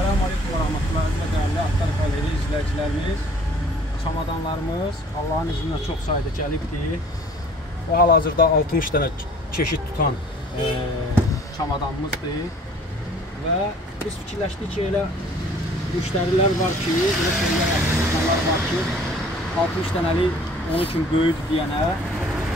Assalamu aleykum və rəhmətullah və dəyərli Atlar Galeri izləyicilərimiz. Çamadanlarımız Allahın izni ilə çox sayda gəlibdir. O hal-hazırda 60 dənə çeşid tutan e, çamadanımızdır. Və biz fikirləşdik ki, elə müştərilər var ki, elə şeylər var ki, 60 dənəlik onun üçün böyüdür deyənə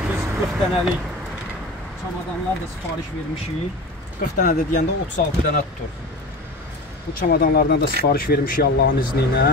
biz 40 dənəlik çamadanlar da sifariş vermişik. 40 dənə də deyəndə 36 dənə tutur. Bu çamadanlardan da sifariş vermişik Allahın izni ilə.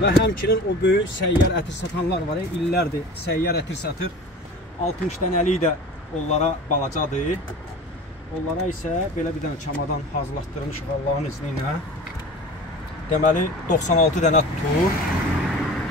Və həmçinin o böyük səyyar ətir satanlar var, illərdir səyyar ətir satır. 60 dənəlik də onlara balacadır. Onlara isə belə bir dənə çamadan hazırlatdırmışıq Allahın izni ilə. Deməli 96 dənə tutur.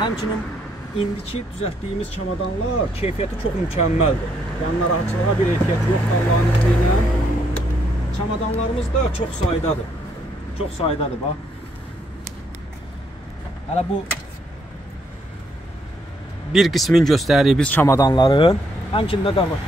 Həmçinin indiki düzəltdiyimiz çamadanlar keyfiyyəti çox mükəmməldir. Yəni narahatçılığa bir ehtiyac yoxdur Allahın izni ilə. Çamadanlarımız da çox saydadır. Çox saydadır bax. Hələ bu bir qismini göstəririk biz çamadanların. Həmçində də bax.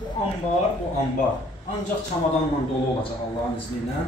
Bu ambar, bu ambar. Ancaq çamadanla dolu olacaq Allahın izni ilə.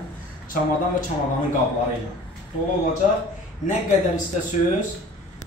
Çamadan və çamadanın qabları ilə dolu olacaq. Nə qədər istəsəz,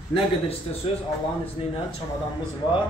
nə qədər istəsəz Allahın izni ilə çamadanımız var.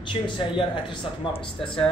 Kim səyyar ətir satmaq istəsə,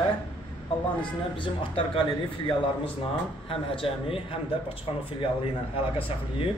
Allahın izni ilə bizim Atlar Qaleri filiallarımızla həm Əcəmi, həm də Bakıxanov filialı ilə əlaqə saxlayıb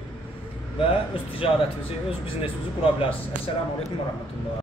və öz ticarətinizi, öz biznesinizi qura bilərsiniz. Əssəlamu alaykum və rəhmətullah.